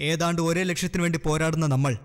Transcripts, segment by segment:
ഏതാണ്ട് ഒരേ ലക്ഷ്യത്തിനു വേണ്ടി പോരാടുന്ന നമ്മൾ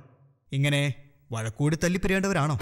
ഇങ്ങനെ വഴക്കൂടി തല്ലിപ്പിരിയേണ്ടവരാണോ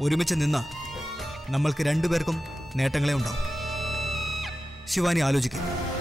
ഒരുമിച്ച് നിന്ന നമ്മൾക്ക് രണ്ടുപേർക്കും നേട്ടങ്ങളെ ഉണ്ടാവും. ശിവാനി ആലോചിക്കും.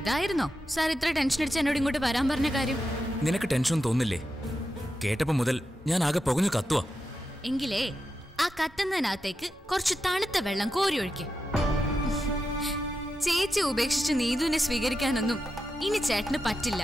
ഇതായിരുന്നോ. സാർ ഇത്ര ടെൻഷൻ അടിച്ച് എന്നോട് ഇങ്ങോട്ട് വരാൻ പറഞ്ഞ കാര്യം. നിനക്ക് ടെൻഷൻ തോന്നില്ലേ? കേട്ടപ്പോ മുതൽ ഞാൻ ആകെ പുകഞ്ഞു കത്തുവാ. എങ്കിലേ ആ കത്തുന്നതിനകത്തേക്ക് കുറച്ച് തണുത്ത വെള്ളം കോരി ഒഴിക്കും. ചേച്ചി ഉപേക്ഷിച്ച് നീതുവിനെ സ്വീകരിക്കാനൊന്നും ഇനി ചേട്ടന് പറ്റില്ല.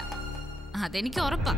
അതെനിക്ക് ഉറപ്പാ.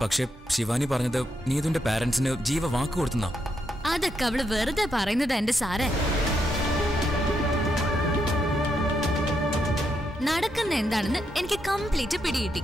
പക്ഷെ ശിവാനി പറഞ്ഞത് നീതുന്റെ പാരന്റ്സിന് ജീവ വാക്ക് കൊടുത്തുന്നോ. അതൊക്കെ അവൾ വെറുതെ പറയുന്നത് എന്റെ സാറേ. നടക്കുന്ന എന്താണെന്ന് എനിക്ക് കംപ്ലീറ്റ് പിടികിട്ടി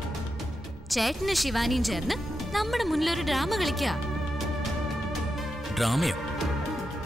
ചേട്ടന് ശിവാനിയും ചേർന്ന് നമ്മുടെ മുന്നിൽ ഒരു ഡ്രാമ കളിക്കുക ഡ്രാമയോ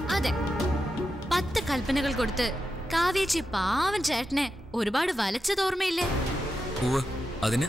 അതെ. പത്ത് കൽപ്പനകൾ കൊടുത്ത് കാവേച്ചി പാവൻ ചേട്ടനെ ഒരുപാട് വലച്ചത് ഓർമ്മയില്ലേ? പൂവ് അതിന്?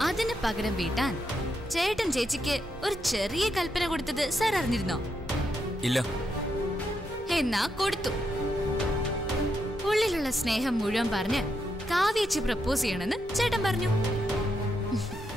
അതിന് പകരം വീട്ടാൻ ചേട്ടൻ ചേച്ചിക്ക് ഒരു ചെറിയ കൽപ്പന കൊടുത്തത് സാർ അറിഞ്ഞിരുന്നോ? ഇല്ല. എന്നാ കൊടുത്തു. ഉള്ളിലുള്ള സ്നേഹം മുഴുവൻ പറഞ്ഞ് കാവേച്ചി പ്രപ്പോസ് ചെയ്യണമെന്ന് ചേട്ടൻ പറഞ്ഞു.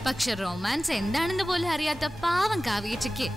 പക്ഷെ റൊമാൻസ് എന്താണെന്ന് പോലും അറിയാത്ത പാവം കാവ്യച്ചയ്ക്ക്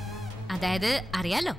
അതായത് അറിയാലോ?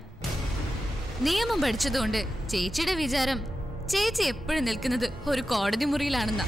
നിയമം പഠിച്ചതുകൊണ്ട് ചേച്ചിയുടെ വിചാരം ചേച്ചി എപ്പോഴും നിൽക്കുന്നത് ഒരു കോടതി മുറിയിലാണെന്ന.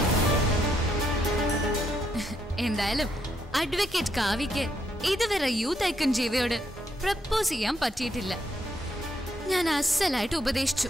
എന്തായാലും അഡ്വക്കേറ്റ് കാവ്യക്ക് ഇതുവരെ യൂത്ത് ഐക്കൺ ജീവയോട് പ്രപ്പോസ് ചെയ്യാൻ പറ്റിയിട്ടില്ല. ഞാൻ അസലായിട്ട് ഉപദേശിച്ചു.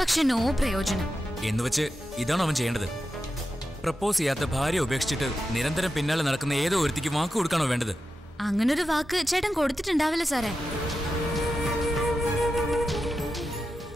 പക്ഷെ നോ പ്രയോജനം. എന്നുവെച്ച് ഇതാണ് അവൻ ചെയ്യേണ്ടത്? പ്രപ്പോസ് ചെയ്യാത്ത ഭാര്യ ഉപേക്ഷിച്ചിട്ട് നിരന്തരം പിന്നാലെ നടക്കുന്ന ഏതോ ഒരുത്തിക്ക് വാക്ക് കൊടുക്കാണോ വേണ്ടത്? അങ്ങനൊരു വാക്ക് ചേട്ടൻ കൊടുത്തിട്ടുണ്ടാവില്ല സാറേ.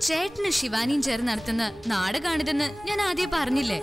ചേട്ടന് ശിവാനിയും ചേർന്ന് നടത്തുന്ന നാടകാണിതെന്ന് ഞാൻ ആദ്യം പറഞ്ഞില്ലേ?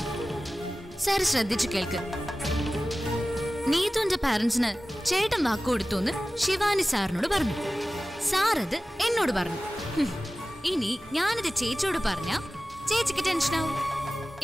സാർ ശ്രദ്ധിച്ചു കേൾക്ക്. നീതുന്റെ പാരന്റ്സിന് ചേട്ടൻ വാക്ക് കൊടുത്തു എന്ന് ശിവാനി സാറിനോട് പറഞ്ഞു. സാർ അത് എന്നോട് പറഞ്ഞു. ഇനി ഞാനിത് ചേച്ചിയോട് പറഞ്ഞ ചേച്ചിക്ക് ടെൻഷനാവും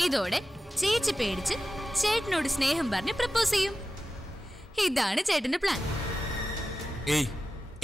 ഇതോടെ ചേച്ചി പേടിച്ച് ചേട്ടനോട് സ്നേഹം പറഞ്ഞ് പ്രപ്പോസ് ചെയ്യും. ഇതാണ് ചേട്ടന്റെ പ്ലാൻ ഏയ്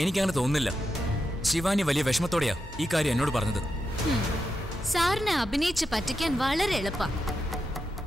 എനിക്കങ്ങനെ തോന്നുന്നില്ല. ശിവാനി വലിയ വിഷമത്തോടെയാ ഈ കാര്യം എന്നോട് പറഞ്ഞത്. സാറിനെ അഭിനയിച്ച് പറ്റിക്കാൻ വളരെ എളുപ്പാ.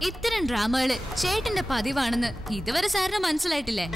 ഇത്തരം ഡ്രാമകൾ ചേട്ടന്റെ പതിവാണെന്ന് ഇതുവരെ സാറിന് മനസ്സിലായിട്ടില്ലേ?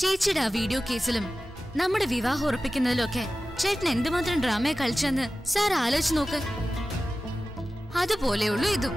ചേച്ചിയുടെ ആ വീഡിയോ കേസിലും നമ്മുടെ വിവാഹം ഉറപ്പിക്കുന്നതിലും ഒക്കെ ചേട്ടൻ എന്തുമാത്രം ഡ്രാമയെ കളിച്ചെന്ന് സാർ ആലോചിച്ച് നോക്ക്. അതുപോലെയുള്ളൂ ഇതും.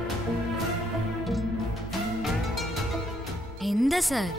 എന്താ സാർ?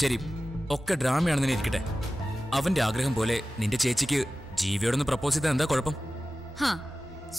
ശരി ഒക്കെ ഡ്രാമയാണെന്ന് ഇരിക്കട്ടെ. അവന്റെ ആഗ്രഹം പോലെ നിന്റെ ചേച്ചിക്ക് ജീവിയോടൊന്ന് പ്രപ്പോസ് ചെയ്താൽ എന്താ കുഴപ്പം? ഹാ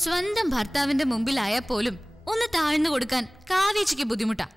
സ്വന്തം ഭർത്താവിന്റെ മുമ്പിലായാൽ പോലും ഒന്ന് താഴ്ന്നു കൊടുക്കാൻ കാവേച്ചിക്ക് ബുദ്ധിമുട്ടാ.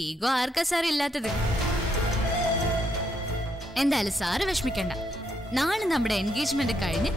ഈഗോ ആർക്കാ സാർ ഇല്ലാത്തത്? എന്തായാലും സാറ് വിഷമിക്കണ്ട. നാളെ നമ്മുടെ എൻഗേജ്മെന്റ് കഴിഞ്ഞ്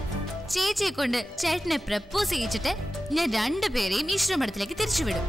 ചേച്ചിയെ കൊണ്ട് ചേട്ടനെ പ്രപ്പോസ് ചെയ്യിച്ചിട്ട് ഞാൻ രണ്ടുപേരെയും ഈശ്വരമഠത്തിലേക്ക് തിരിച്ചുവിടും.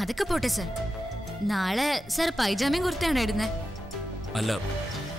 അതൊക്കെ പോട്ടെ സർ നാളെ സർ പൈജാമയും കുർത്തയാണോ ഇടുന്നത് അല്ല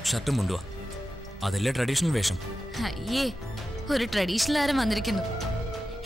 ഷർട്ടും മുണ്ടുവാ അതല്ലേ ട്രഡീഷണൽ വേഷം. അയ്യേ ഒരു ട്രഡീഷണൽ ആരം വന്നിരിക്കുന്നു.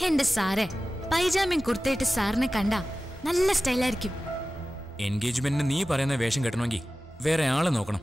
എന്റെ സാറെ പൈജാമയും കുർത്തയിട്ട് സാറിനെ കണ്ട നല്ല സ്റ്റൈലായിരിക്കും എൻഗേജ്മെന്റിന് നീ പറയുന്ന വേഷം കെട്ടണമെങ്കിൽ വേറെ ആളെ നോക്കണം.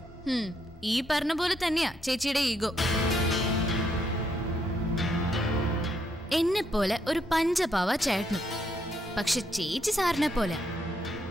ഈ പറഞ്ഞ പോലെ തന്നെയാ ചേച്ചിയുടെ ഈഗോ. എന്നെ പോലെ ഒരു പഞ്ചപാവ ചേട്ടനും. പക്ഷെ ചേച്ചി സാറിനെ പോലെ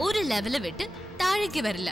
ഒരു ലെവൽ വിട്ട് താഴേക്ക് വരില്ല.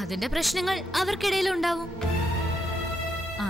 അതിന്റെ പ്രശ്നങ്ങൾ അവർക്കിടയിൽ ഉണ്ടാവും.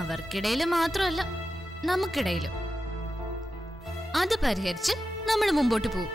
അവർക്കിടയിൽ മാത്രമല്ല നമുക്കിടയിലും. അത് പരിഹരിച്ച് നമ്മൾ മുമ്പോട്ട് പോകും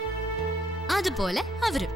അതുപോലെ അവരും.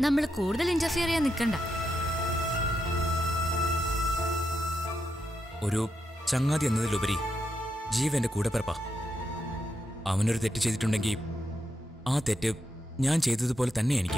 നമ്മൾ കൂടുതൽ ഇന്റർഫിയർ ചെയ്യാൻ നിൽക്കണ്ട. ഒരു ചങ്ങാതി എന്നതിലുപരി ജീവ ജീവന്റെ കൂടെപ്പിറപ്പാ അവനൊരു തെറ്റ് ചെയ്തിട്ടുണ്ടെങ്കിൽ ആ തെറ്റ് ഞാൻ ചെയ്തതുപോലെ തന്നെ എനിക്ക്.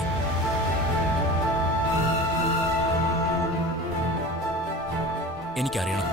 എനിക്കറിയണം.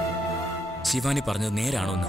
ശിവാനി പറഞ്ഞത് നേരാണോ എന്ന്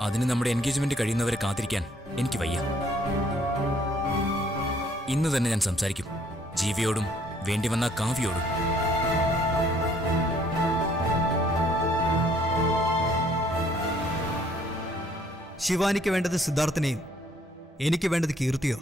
അതിന് നമ്മുടെ എൻഗേജ്മെന്റ് കഴിയുന്നവരെ കാത്തിരിക്കാൻ എനിക്ക് വയ്യ. ഇന്ന് തന്നെ ഞാൻ സംസാരിക്കും. ജീവിയോടും വേണ്ടി വന്ന കാവ്യോടും ശിവാനിക്ക് വേണ്ടത് സിദ്ധാർത്ഥനെയും എനിക്ക് വേണ്ടത് കീർത്തിയോ?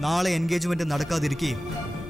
നാളെ എൻഗേജ്മെന്റ് നടക്കാതിരിക്കുകയും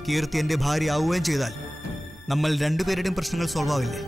കീർത്തി എന്റെ ഭാര്യ ആവുകയും ചെയ്താൽ നമ്മൾ രണ്ടുപേരുടെയും പ്രശ്നങ്ങൾ സോൾവ് ആവില്ലേ?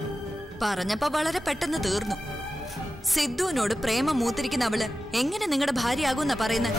പറഞ്ഞപ്പോ വളരെ പെട്ടെന്ന് തീർന്നു. സിദ്ധുവിനോട് പ്രേമം മൂത്തിരിക്കുന്ന അവൾ എങ്ങനെ നിങ്ങളുടെ ഭാര്യയാകുമെന്നാ പറയുന്നത്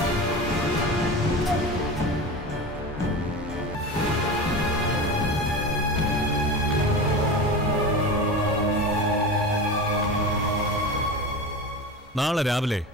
നാളെ രാവിലെ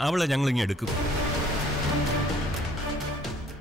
അവളെ ഞങ്ങൾ ഇങ്ങ് എടുക്കും.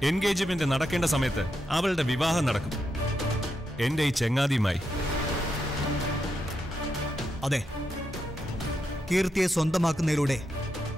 എൻഗേജ്മെന്റ് നടക്കേണ്ട സമയത്ത് അവളുടെ വിവാഹം നടക്കും. എന്റെ ഈ ചെങ്ങാതിയുമായി. അതെ. കീർത്തിയെ സ്വന്തമാക്കുന്നതിലൂടെ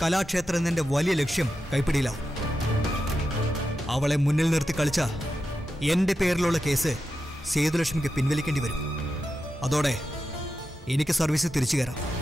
കലാക്ഷേത്രം എന്നെ വലിയ ലക്ഷ്യം കൈപ്പിടിയിലാവും അവളെ മുന്നിൽ നിർത്തി കളിച്ച എന്റെ പേരിലുള്ള കേസ് സേതുലക്ഷ്മിക്ക് പിൻവലിക്കേണ്ടി വരും. അതോടെ എനിക്ക് സർവീസ് തിരിച്ചു കയറാം.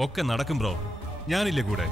ഒക്കെ നടക്കും ബ്രോ. ഞാനില്ലേ കൂടെ?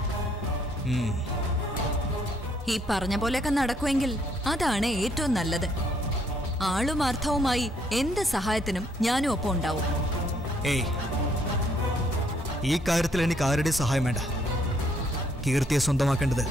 ഈ പറഞ്ഞ പോലെയൊക്കെ നടക്കുമെങ്കിൽ അതാണ് ഏറ്റവും നല്ലത്. ആളും അർത്ഥവുമായി എന്ത് സഹായത്തിനും ഞാനും ഒപ്പം ഉണ്ടാവും. ഏയ്. ഈ കാര്യത്തിൽ എനിക്ക് ആരുടെ സഹായം വേണ്ട. കീർത്തിയെ സ്വന്തമാക്കേണ്ടത്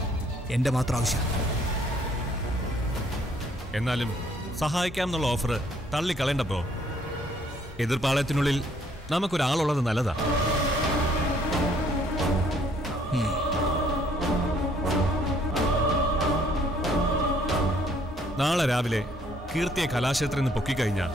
എന്റെ മാത്രം ആവശ്യം. എന്നാലും സഹായിക്കാം എന്നുള്ള ഓഫർ തള്ളിക്കളയണ്ട ബ്രോ. എതിർപ്പാളയത്തിനുള്ളിൽ നമുക്കൊരാളുള്ളത് നല്ലതാ. നാളെ രാവിലെ കീർത്തിയെ കലാക്ഷേത്രത്തിൽ നിന്ന് പൊക്കിക്കഴിഞ്ഞാൽ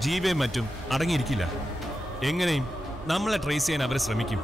ജീവയും മറ്റും അടങ്ങിയിരിക്കില്ല. എങ്ങനെയും നമ്മളെ ട്രേസ് ചെയ്യാൻ അവരെ ശ്രമിക്കും.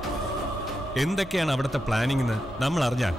എന്തൊക്കെയാണ് അവിടുത്തെ പ്ലാനിംഗ് എന്ന് നമ്മൾ അറിഞ്ഞാൽ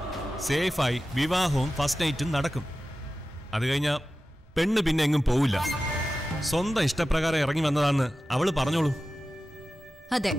സേഫായി വിവാഹവും ഫസ്റ്റ് നൈറ്റും നടക്കും. അത് കഴിഞ്ഞാൽ പെണ്ണ് പിന്നെ എങ്ങും പോവില്ല. സ്വന്തം ഇഷ്ടപ്രകാരം ഇറങ്ങി വന്നതാണെന്ന് അവൾ പറഞ്ഞോളൂ. അതെ.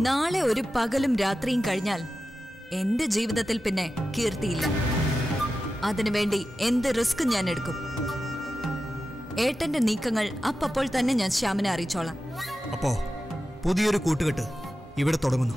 നാളെ ഒരു പകലും രാത്രിയും കഴിഞ്ഞാൽ എന്റെ ജീവിതത്തിൽ പിന്നെ കീർത്തിയില്ല. അതിനുവേണ്ടി എന്ത് റിസ്ക് ഞാൻ എടുക്കും? ഏട്ടന്റെ നീക്കങ്ങൾ അപ്പപ്പോൾ തന്നെ ഞാൻ ശ്യാമിനെ അറിയിച്ചോളാം. അപ്പോ പുതിയൊരു കൂട്ടുകെട്ട് ഇവിടെ തുടങ്ങുന്നു.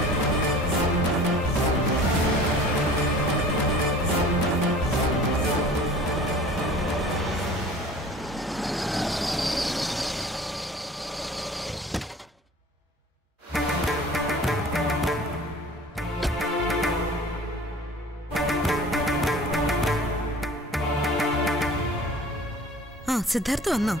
സിദ്ധാർത്ഥ് വന്നോ?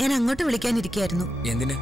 ഞാൻ അങ്ങോട്ട് വിളിക്കാനിരിക്കായിരുന്നു. എന്തിന്?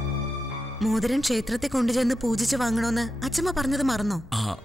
മോതിരൻ ക്ഷേത്രത്തെ കൊണ്ടുചെന്ന് പൂജിച്ച് വാങ്ങണോന്ന് അച്ഛമ്മ പറഞ്ഞത് മറന്നോ? ആ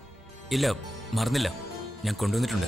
ഇല്ല മറന്നില്ല. ഞാൻ കൊണ്ടുവന്നിട്ടുണ്ട്.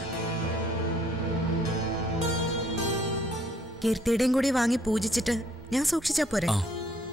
കീർത്തിയുടെയും കൂടി വാങ്ങി പൂജിച്ചിട്ട് ഞാൻ സൂക്ഷിച്ചാ പോരെ? ആ.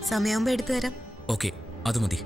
സമയമാകുമ്പോ എടുത്തു തരാം. ഓക്കെ അത് മതി.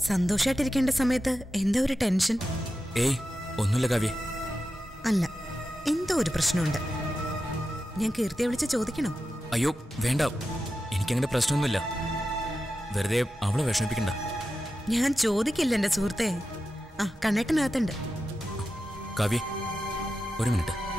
സന്തോഷായിട്ടിരിക്കേണ്ട സമയത്ത് എന്താ ഒരു ടെൻഷൻ? ഏയ് ഒന്നുമില്ല കാവ്യ. അല്ല എന്തോ ഒരു പ്രശ്നമുണ്ട്. ഞാൻ കീർത്തിയെ വിളിച്ച് ചോദിക്കണം? അയ്യോ വേണ്ട. എനിക്കങ്ങനെ പ്രശ്നമൊന്നുമില്ല. വെറുതെ അവളെ വിഷമിപ്പിക്കണ്ട. ഞാൻ ചോദിക്കില്ല എന്റെ സുഹൃത്തെ. ആ കണ്ണേട്ടനകത്തുണ്ട്. കവി ഒരു മിനിറ്റ്.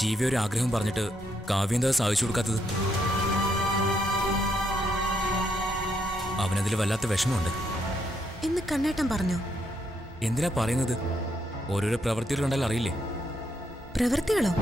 ജീവി ഒരു ആഗ്രഹം പറഞ്ഞിട്ട് കാവ്യ എന്താ സാധിച്ചു കൊടുക്കാത്തത്? അവനതിൽ വല്ലാത്ത വിഷമമുണ്ട്. എന്ന് കണ്ണേട്ടൻ പറഞ്ഞോ? എന്തിനാ പറയുന്നത്? ഓരോരോ പ്രവൃത്തികൾ കണ്ടാൽ അറിയില്ലേ? പ്രവൃത്തികളോ?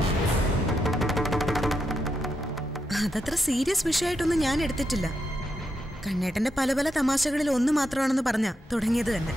അതത്ര സീരിയസ് വിഷയമായിട്ടൊന്നും ഞാൻ എടുത്തിട്ടില്ല. കണ്ണേട്ടന്റെ പല പല തമാശകളിൽ ഒന്ന് മാത്രമാണെന്ന് പറഞ്ഞ തുടങ്ങിയത് തന്നെ.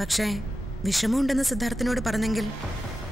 പക്ഷേ വിഷമമുണ്ടെന്ന് സിദ്ധാർത്ഥിനോട് പറഞ്ഞെങ്കിൽ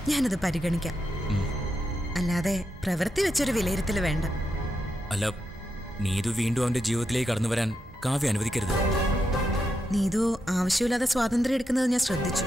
ഞാനത് പരിഗണിക്കാം. അല്ലാതെ പ്രവൃത്തി വെച്ചൊരു വിലയിരുത്തൽ വേണ്ട. അല്ല നീതു വീണ്ടും അവന്റെ ജീവിതത്തിലേക്ക് കടന്നു വരാൻ കാവ്യ അനുവദിക്കരുത്. നീതു ആവശ്യമില്ലാതെ സ്വാതന്ത്ര്യം എടുക്കുന്നത് ഞാൻ ശ്രദ്ധിച്ചു.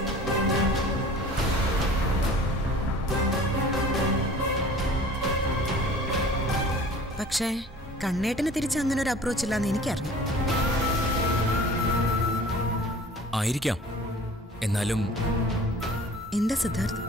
പക്ഷേ കണ്ണേട്ടന് തിരിച്ച് അങ്ങനെ ഒരു അപ്രോച്ച് ഇല്ലാന്ന് എനിക്കറിയാം. ആയിരിക്കാം. എന്നാലും എന്താ സിദ്ധാർത്ഥ്?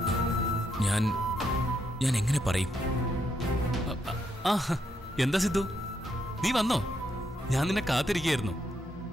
ഞാൻ ഞാൻ എങ്ങനെ പറയും? ആ എന്താ സിദ്ധു? നീ വന്നോ? ഞാൻ നിന്നെ കാത്തിരിക്കുകയായിരുന്നു.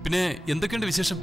പിന്നെ എന്തൊക്കെയുണ്ട് വിശേഷം?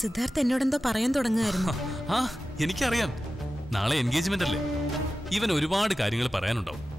സിദ്ധാർത്ഥ് എന്നോടെന്തോ പറയാൻ തുടങ്ങുമായിരുന്നു ആ എനിക്കറിയാം. നാളെ എൻഗേജ്മെന്റ് അല്ലേ? ഇവൻ ഒരുപാട് കാര്യങ്ങൾ പറയാനുണ്ടാവും.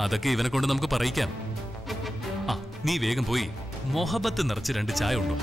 അതൊക്കെ ഇവനെ കൊണ്ട് നമുക്ക് പറയിക്കാം. ആ നീ വേഗം പോയി മൊഹബത്ത് നിറച്ച് രണ്ട് ചായ ഉണ്ടോ?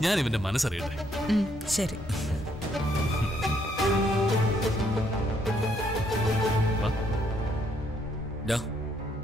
ഞാൻ ഇവന്റെ മനസ്സറിയട്ടെ. ശരി.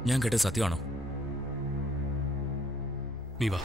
ഞാൻ കേട്ട സത്യമാണോ? നീ വാ.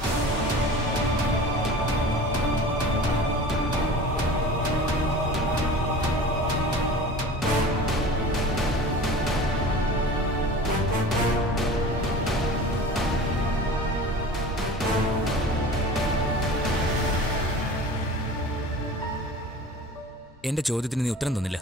എന്റെ ചോദ്യത്തിന് നീ ഉത്തരം തന്നില്ല.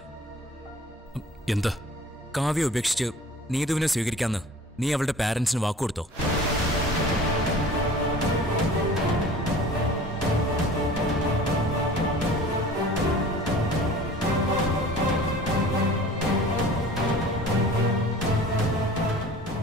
എന്താ? കാവ്യ ഉപേക്ഷിച്ച് നീതുവിനെ സ്വീകരിക്കാന്ന് നീ അവളുടെ പാരന്റ്സിന് വാക്കുകൊടുത്തോ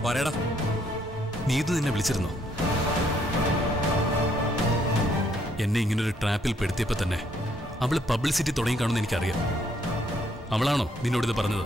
പറയടാ. നീതു നിന്നെ വിളിച്ചിരുന്നോ? എന്നെ ഇങ്ങനൊരു ട്രാപ്പിൽ പെടുത്തിയപ്പോ തന്നെ അവൾ പബ്ലിസിറ്റി തുടങ്ങി കാണുമെന്ന് എനിക്കറിയാം. അവളാണോ നിന്നോടിത് പറഞ്ഞത്?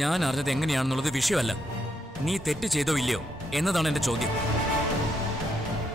ഞാൻ അറിഞ്ഞത് എങ്ങനെയാണെന്നുള്ളത് വിഷയമല്ല. നീ തെറ്റ് ചെയ്തോ ഇല്ലയോ എന്നതാണ് എന്റെ ചോദ്യം.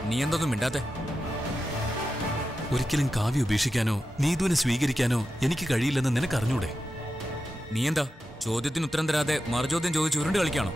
നീ എന്തൊന്നും മിണ്ടാത്തെ? ഒരിക്കലും കാവ്യ ഉപേക്ഷിക്കാനോ നീതുവിനെ സ്വീകരിക്കാനോ എനിക്ക് കഴിയില്ലെന്ന് നിനക്ക് അറിഞ്ഞൂടെ നീ എന്താ? ചോദ്യത്തിന് ഉത്തരം തരാതെ മറുചോദ്യം ചോദിച്ച് ഉരുണ്ട് കളിക്കാണോ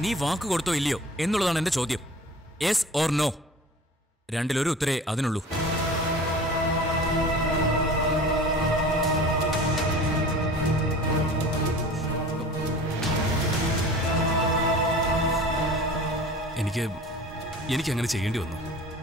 നീ വാക്ക് കൊടുത്തോ ഇല്ലയോ എന്നുള്ളതാണ് എന്റെ ചോദ്യം. യെസ് ഓർ നോ രണ്ടിലൊരു ഉത്തരേ അതിനുള്ളൂ. എനിക്ക് എനിക്ക് അങ്ങനെ ചെയ്യേണ്ടി വന്നു.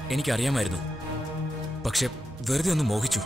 എനിക്കറിയാമായിരുന്നു. പക്ഷെ വെറുതെ ഒന്ന് മോഹിച്ചു.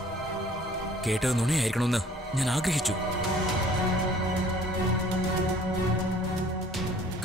കേട്ടത് നുണയായിരിക്കണമെന്ന് ഞാൻ ആഗ്രഹിച്ചു.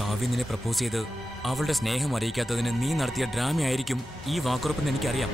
കാവ്യനെ പ്രപ്പോസ് ചെയ്ത് അവളുടെ സ്നേഹം അറിയിക്കാത്തതിന് നീ നടത്തിയ ഡ്രാമയായിരിക്കും ഈ വാക്കുറപ്പെന്ന് എനിക്കറിയാം.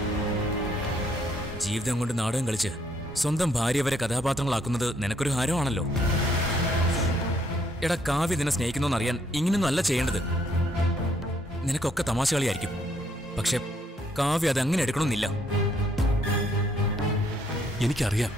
ജീവിതം കൊണ്ട് നാടകം കളിച്ച് സ്വന്തം ഭാര്യ വരെ കഥാപാത്രങ്ങളാക്കുന്നത് നിനക്കൊരു ഹാരമാണല്ലോ. എടാ കാവ്യ നിന്നെ സ്നേഹിക്കുന്നോന്നറിയാൻ ഇങ്ങനൊന്നും അല്ല ചെയ്യേണ്ടത്. നിനക്കൊക്കെ തമാശ കളിയായിരിക്കും പക്ഷെ കാവ്യ അത് അങ്ങനെ എടുക്കണമെന്നില്ല. എനിക്കറിയാം.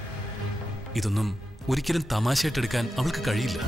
ഇതൊന്നും ഒരിക്കലും തമാശയായിട്ടെടുക്കാൻ അവൾക്ക് കഴിയില്ല.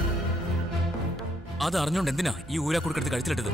അത് അറിഞ്ഞോണ്ട് എന്തിനാ ഈ ഊരാക്കുടുക്കെടുത്ത് കഴുത്തിലിട്ടത്?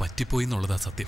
പറ്റിപ്പോയി എന്നുള്ളതാ സത്യം.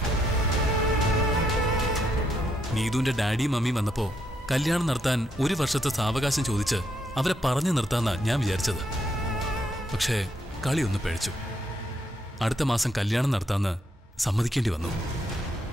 നീതുവിന്റെ ഡാഡിയും മമ്മിയും വന്നപ്പോ കല്യാണം നടത്താൻ ഒരു വർഷത്തെ സാവകാശം ചോദിച്ച് അവരെ പറഞ്ഞു നിർത്താന്നാ ഞാൻ വിചാരിച്ചത്. പക്ഷേ കളി ഒന്ന് പഴിച്ചു അടുത്ത മാസം കല്യാണം നടത്താന്ന് സമ്മതിക്കേണ്ടി വന്നു.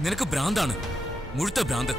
നിനക്ക് ഭ്രാന്താണ്. മുഴുത്ത ഭ്രാന്ത്.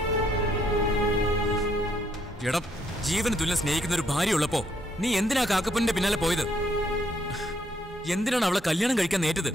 എടം ജീവന് തുല്യം സ്നേഹിക്കുന്ന ഒരു ഭാര്യ ഉള്ളപ്പോ നീ എന്തിനാ കാക്കപ്പന്റെ പിന്നാലെ പോയത്? എന്തിനാണ് അവളെ കല്യാണം കഴിക്കാൻ നേറ്റത്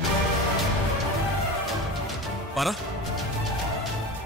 പറ.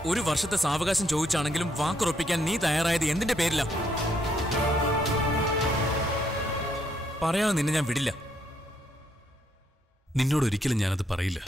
ഒരു വർഷത്തെ സാവകാശം ചോദിച്ചാണെങ്കിലും വാക്കുറപ്പിക്കാൻ നീ തയ്യാറായത് എന്തിന്റെ പേരിലാ? പറയാതെ നിന്നെ ഞാൻ വിടില്ല. നിന്നോട് ഒരിക്കലും ഞാനത് പറയില്ല.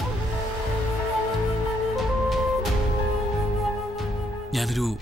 ഞാനൊരു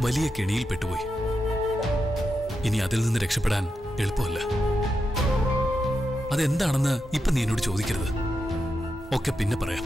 വലിയ കെണിയിൽ പെട്ടുപോയി. ഇനി അതിൽ നിന്ന് രക്ഷപ്പെടാൻ എളുപ്പമല്ല. അതെന്താണെന്ന് ഇപ്പൊ നീ എന്നോട് ചോദിക്കരുത്. ഒക്കെ പിന്നെ പറയാം.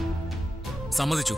സമ്മതിച്ചു.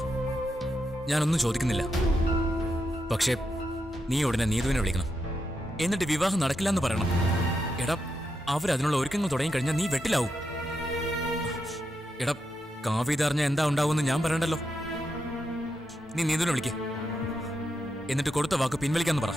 ഞാനൊന്നും ചോദിക്കുന്നില്ല. പക്ഷേ നീ ഉടനെ നീതുവിനെ വിളിക്കണം. എന്നിട്ട് വിവാഹം നടക്കില്ല എന്ന് പറയണം. എടാ അവരതിനുള്ള ഒരുക്കങ്ങൾ തുടങ്ങി കഴിഞ്ഞാൽ നീ വെട്ടിലാവും. എടാ കാവ്യ ഇതറിഞ്ഞ എന്താ ഉണ്ടാവുമെന്ന് ഞാൻ പറയണ്ടല്ലോ. നീ നീന്തുനെ വിളിക്ക. എന്നിട്ട് കൊടുത്ത വാക്ക് പിൻവലിക്കാന്ന് പറ.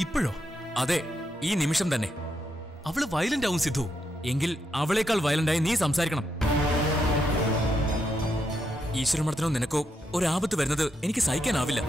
ഇപ്പോഴോ? അതെ ഈ നിമിഷം തന്നെ. അവൾ വയലന്റ് ആവും സിദ്ധു. എങ്കിൽ അവളേക്കാൾ വയലന്റായി നീ സംസാരിക്കണം. ഈശ്വരമഠത്തിനോ നിനക്കോ ഒരു ആപത്ത് വരുന്നത് എനിക്ക് സഹിക്കാനാവില്ല.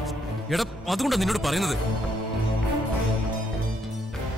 എടാ അതുകൊണ്ടാണ് നിന്നോട് പറയുന്നത്.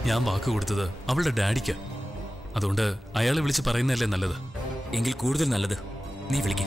ഞാൻ വാക്ക് കൊടുത്തത് അവളുടെ ഡാഡിക്ക്. അതുകൊണ്ട് അയാളെ വിളിച്ച് പറയുന്നതല്ലേ നല്ലത്. എങ്കിൽ കൂടുതൽ നല്ലത്. നീ വിളിക്ക.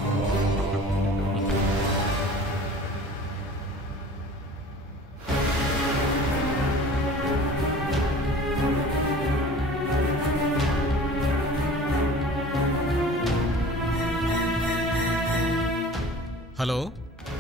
Hello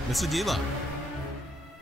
mister Jeeva.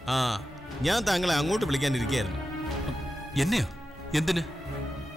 ആ ഞാൻ താങ്കളെ അങ്ങോട്ട് വിളിക്കാനിരിക്കുകയായിരുന്നു എന്നെയോ? എന്തിന്?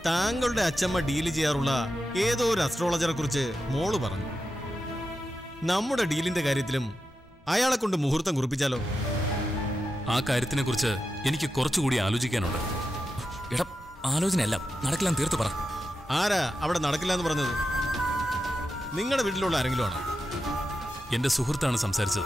താങ്കളുടെ അച്ചമ്മ ഡീൽ ചെയ്യാറുള്ള ഏതോ ഒരു അസ്ട്രോളജറെ കുറിച്ച് മോൾ പറഞ്ഞു. നമ്മുടെ ഡീലിന്റെ കാര്യത്തിലും അയാളെ കൊണ്ട് മുഹൂർത്തം കുറിപ്പിച്ചാലോ? ആ കാര്യത്തിനെ കുറിച്ച് എനിക്ക് കുറച്ചുകൂടി ആലോചിക്കാനുണ്ട്. എടാ ആലോചനയല്ല നടക്കില്ലാന്ന് തീർത്ത് പറ. ആരാ അവിടെ നടക്കില്ല എന്ന് പറഞ്ഞത്? നിങ്ങളുടെ വീട്ടിലുള്ള ആരെങ്കിലും ആണോ? എന്റെ സുഹൃത്താണ് സംസാരിച്ചത്.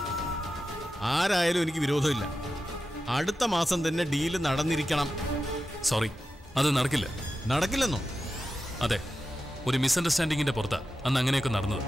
ആരായാലും എനിക്ക് വിരോധമില്ല. അടുത്ത മാസം തന്നെ ഡീൽ നടന്നിരിക്കണം. സോറി അത് നടക്കില്ല. നടക്കില്ലെന്നോ? അതെ. ഒരു മിസ്അണ്ടർസ്റ്റാൻഡിങ്ങിന്റെ പുറത്താ അന്ന് അങ്ങനെയൊക്കെ നടന്നത്.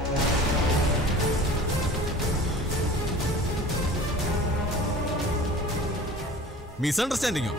മിസ്അണ്ടർസ്റ്റാൻഡിങ്ങോ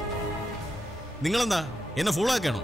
നിങ്ങളെന്താ? എന്നെ ഫൂളാക്കണോ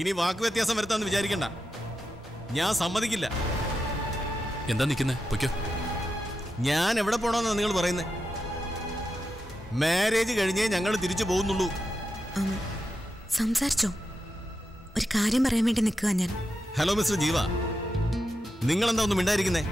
ഇനി വാക്ക് വ്യത്യാസം വരുത്താന്ന് വിചാരിക്കണ്ട. ഞാൻ സമ്മതിക്കില്ല. എന്താ നിൽക്കുന്നേ പൊയ്ക്കോ. ഞാൻ എവിടെ പോണമെന്നാണ് നിങ്ങൾ പറയുന്നത് മാരേജ് കഴിഞ്ഞേ ഞങ്ങൾ തിരിച്ചു പോകുന്നുള്ളൂ. സംസാരിച്ചോ? ഒരു കാര്യം പറയാൻ വേണ്ടി നിൽക്കുക ഞാൻ. Hello mister Jeeva. നിങ്ങൾ എന്താ ഒന്നും മിണ്ടായിരിക്കുന്നേ?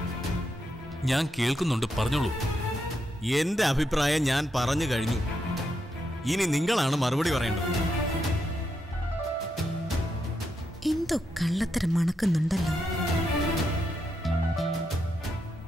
ഞാൻ കേൾക്കുന്നുണ്ട് പറഞ്ഞോളൂ. എന്റെ അഭിപ്രായം ഞാൻ പറഞ്ഞു കഴിഞ്ഞു. ഇനി നിങ്ങളാണ് മറുപടി പറയേണ്ടത്. എന്തോ കള്ളത്തരം മണക്കുന്നുണ്ടല്ലോ.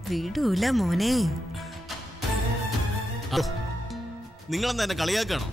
വിടൂല മോനെ. നിങ്ങളെന്താ എന്നെ കളിയാക്കാണോ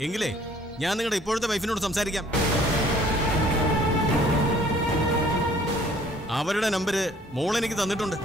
എങ്കിലേ ഞാൻ നിങ്ങളുടെ ഇപ്പോഴത്തെ വൈഫിനോട് സംസാരിക്കാം. അവരുടെ നമ്പര് മോളെനിക്ക് തന്നിട്ടുണ്ട്.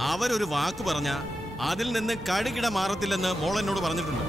അവരൊരു വാക്ക് പറഞ്ഞ അതിൽ നിന്ന് കടുകിട മാറത്തില്ലെന്ന് മോളെന്നോട് പറഞ്ഞിട്ടുണ്ട്.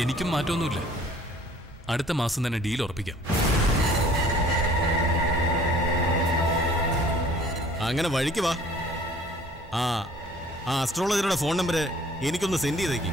എനിക്കും മാറ്റമൊന്നുമില്ല. അടുത്ത മാസം തന്നെ ഡീൽ ഉറപ്പിക്കാം. അങ്ങനെ വഴിക്ക് വാ. ആ ആ അസ്ട്രോളജറുടെ ഫോൺ നമ്പർ എനിക്കൊന്ന് സെൻഡ് ചെയ്തേക്ക്.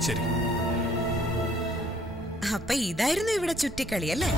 ശരി. അപ്പൊ ഇതായിരുന്നു ഇവിടെ ചുറ്റിക്കളി അല്ലേ?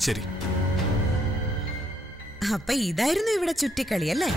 ശരി. അപ്പൊ ഇതായിരുന്നു ഇവിടെ ചുറ്റിക്കളി അല്ലേ?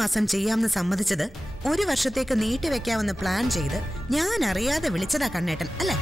മാസം ചെയ്യാമെന്ന് സമ്മതിച്ചത് ഒരു വർഷത്തേക്ക് നീട്ടിവെക്കാമെന്ന് പ്ലാൻ ചെയ്ത് ഞാൻ അറിയാതെ വിളിച്ചതാ കണ്ണേട്ടൻ അല്ലേ?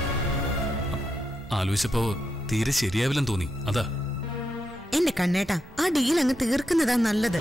ആലോചിച്ചപ്പോ തീരെ ശരിയാവില്ലെന്ന് തോന്നി. അതാ. എന്റെ കണ്ണേട്ടാ ആ ഡീൽ അങ്ങ് തീർക്കുന്നതാ നല്ലത്.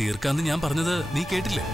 തീർക്കാന്ന് ഞാൻ പറഞ്ഞത് നീ കേട്ടില്ലേ?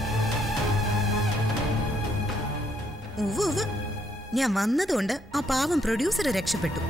ഞാൻ വന്നതുകൊണ്ട് ആ പാവം പ്രൊഡ്യൂസറെ രക്ഷപ്പെട്ടു.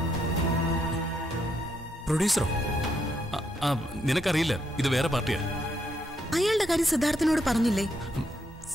പ്രൊഡ്യൂസറോ ആ, നിനക്കറിയില്ല. ഇത് വേറെ പാർട്ടിയാ. അയാളുടെ കാര്യം സിദ്ധാർത്ഥനോട് പറഞ്ഞില്ലേ?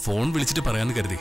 ഫോൺ വിളിച്ചിട്ട് പറയാന്ന് കരുതി.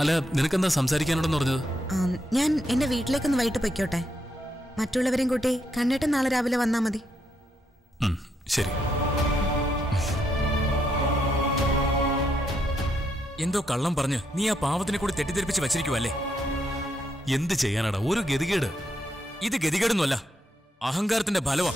അല്ല നിനക്കെന്താ സംസാരിക്കാനുണ്ടെന്ന് പറഞ്ഞത്? ഞാൻ എന്റെ വീട്ടിലേക്കൊന്ന് വൈകിട്ട് പൊയ്ക്കോട്ടെ. മറ്റുള്ളവരെയും കൂട്ടി കണ്ണേട്ടൻ നാളെ രാവിലെ വന്നാ മതി. ശരി. എന്തോ കള്ളം പറഞ്ഞ് നീ ആ പാവത്തിനെ കൂടി തെറ്റിദ്ധരിപ്പിച്ച് വെച്ചിരിക്കുവല്ലേ? എന്ത് ചെയ്യാനാടാ? ഒരു ഗതികേട്. ഇത് ഗതികേടൊന്നുമല്ല. അഹങ്കാരത്തിന്റെ ഫലമാ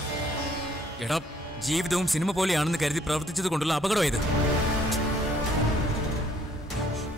എടാ ജീവിതവും സിനിമ പോലെയാണെന്ന് കരുതി പ്രവർത്തിച്ചത് കൊണ്ടുള്ള അപകടമായത്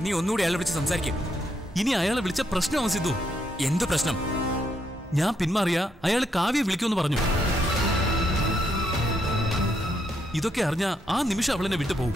നീ ഒന്നുകൂടി അയാളെ വിളിച്ച് സംസാരിക്കും. ഇനി അയാളെ വിളിച്ച പ്രശ്നമാവും സിദ്ധു? എന്ത് പ്രശ്നം? ഞാൻ പിന്മാറിയ അയാൾ കാവ്യ വിളിക്കുമെന്ന് പറഞ്ഞു. ഇതൊക്കെ അറിഞ്ഞ ആ നിമിഷം അവളെന്നെ വിട്ടുപോകും.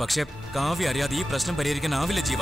പക്ഷെ കാവ്യ അറിയാതെ ഈ പ്രശ്നം പരിഹരിക്കാൻ ആവില്ല ജീവ.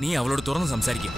നീ അവളോട് തുറന്ന് സംസാരിക്കും.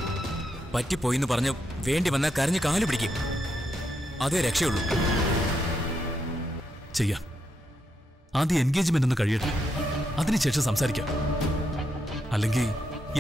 പറ്റിപ്പോയിന്ന് പറഞ്ഞ് വേണ്ടി വന്നാൽ കരഞ്ഞ് കാലു പിടിക്കും. അതേ രക്ഷയുള്ളൂ. ചെയ്യാം. ആദ്യം എൻഗേജ്മെന്റ് ഒന്ന് കഴിയട്ടെ. അതിനുശേഷം സംസാരിക്കാം. അല്ലെങ്കിൽ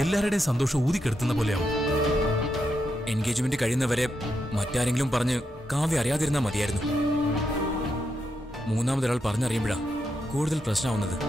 എല്ലാവരുടെയും സന്തോഷം ഊതിക്കെടുത്തുന്ന പോലെയാവും. എൻഗേജ്മെന്റ് കഴിയുന്നവരെ മറ്റാരെങ്കിലും പറഞ്ഞ് കാവ്യ അറിയാതിരുന്നാൽ മതിയായിരുന്നു. മൂന്നാമതൊരാൾ പറഞ്ഞറിയുമ്പോഴാണ് കൂടുതൽ പ്രശ്നമാവുന്നത്.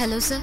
ഹലോ സർ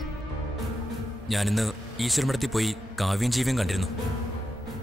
ഞാനിന്ന് ഈശ്വരമടത്തിൽ പോയി കാവ്യം ജീവ്യം കണ്ടിരുന്നു.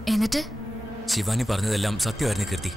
എന്നിട്ട്? ശിവാനി പറഞ്ഞതെല്ലാം സത്യമായിരുന്നു കീർത്തി.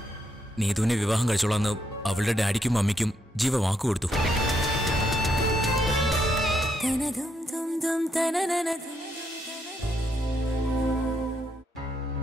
നീതുവിനെ വിവാഹം കഴിച്ചോളാന്ന് അവളുടെ ഡാഡിക്കും അമ്മയ്ക്കും ജീവ വാക്കു കൊടുത്തു.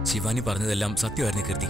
ശിവാനി പറഞ്ഞതെല്ലാം സത്യമായിരുന്നു കീർത്തി.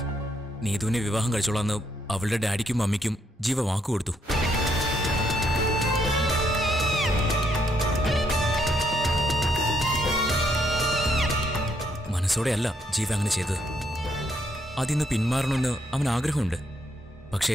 നീതുവിനെ വിവാഹം കഴിച്ചോളാന്ന് അവളുടെ ഡാഡിക്കും അമ്മയ്ക്കും ജീവ വാക്കു കൊടുത്തു. മനസ്സോടെയല്ല ജീവ അങ്ങനെ ചെയ്തത്. അതിന്ന് പിന്മാറണമെന്ന് അവൻ ആഗ്രഹമുണ്ട്. പക്ഷേ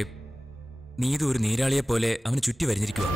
നീതു ഒരു നീരാളിയെ പോലെ അവന് ചുറ്റി വരിഞ്ഞിരിക്കുക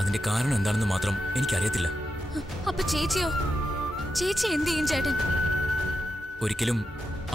അതിന്റെ കാരണം എന്താണെന്ന് മാത്രം എനിക്കറിയത്തില്ല. അപ്പൊ ചേച്ചിയോ? ചേച്ചി എന്ത് ചെയ്യും ചേട്ടൻ? ഒരിക്കലും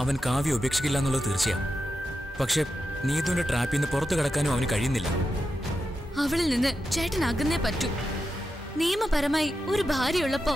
അവൻ കാവ്യ ഉപേക്ഷിക്കില്ല എന്നുള്ളത് തീർച്ചയാണ് പക്ഷെ നീതുവിന്റെ ട്രാപ്പിൽ നിന്ന് പുറത്തു കടക്കാനും അവന് കഴിയുന്നില്ല. അവളിൽ നിന്ന് ചേട്ടൻ അകന്നേ പറ്റൂ. നിയമപരമായി ഒരു ഭാര്യയുള്ളപ്പോ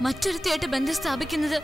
മറ്റൊരുത്തിയായിട്ട് ബന്ധം സ്ഥാപിക്കുന്നത്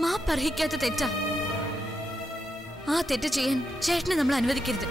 മാപ്പർഹിക്കാത്ത തെറ്റാ. ആ തെറ്റ് ചെയ്യാൻ ചേട്ടനെ നമ്മൾ അനുവദിക്കരുത്.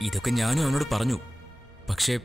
ഇതൊക്കെ ഞാനും അവനോട് പറഞ്ഞു. പക്ഷേ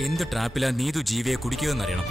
എന്ത് ട്രാപ്പിലാ നീതു ജീവിയെ കുടിക്കുകയെന്നറിയണം.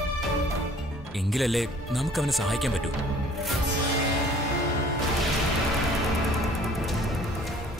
എങ്കിലല്ലേ നമുക്ക് അവനെ സഹായിക്കാൻ പറ്റൂ.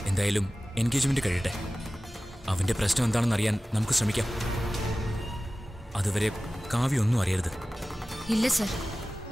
എന്തായാലും എൻഗേജ്മെന്റ് കഴിയട്ടെ. അവന്റെ പ്രശ്നം എന്താണെന്ന് അറിയാൻ നമുക്ക് ശ്രമിക്കാം. അതുവരെ കാവ്യ ഒന്നും അറിയരുത്. ഇല്ല സർ.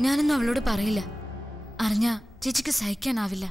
ഞാനൊന്നും അവളോട് പറയില്ല. അറിഞ്ഞ ചേച്ചിക്ക് സഹിക്കാനാവില്ല.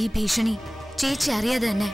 ഈ ഭീഷണി ചേച്ചി അറിയാതെ തന്നെ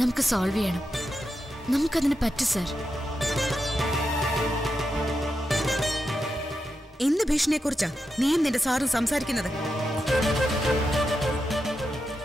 നമുക്ക് സോൾവ് ചെയ്യണം. നമുക്കതിന് പറ്റും സർ. എന്ത് ഭീഷണിയെ കുറിച്ചാ നീയും നിന്റെ സാറും സംസാരിക്കുന്നത്?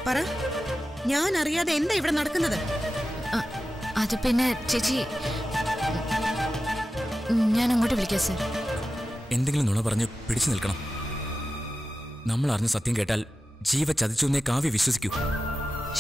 പറ. ഞാൻ അറിയാതെ എന്താ ഇവിടെ നടക്കുന്നത്? അത് പിന്നെ ചേച്ചി ഞാൻ അങ്ങോട്ട് വിളിക്കാം സർ. എന്തെങ്കിലും നുണ പറഞ്ഞ് പിടിച്ചു നിൽക്കണം. നമ്മൾ അറിഞ്ഞ സത്യം കേട്ടാൽ ജീവ ചതിച്ചു എന്നേ കാവ്യ വിശ്വസിക്കൂ.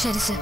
ശരി സർ.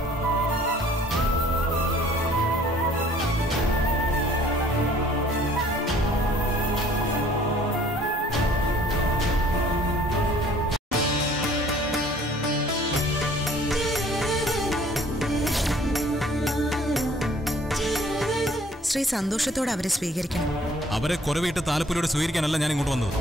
സന്തോഷത്തോടെ അവരെ സ്വീകരിക്കണം. അവരെ കുറവിട്ട് താലപ്പൊലിയോട് സ്വീകരിക്കാനല്ല ഞാൻ ഇങ്ങോട്ട് വന്നത്.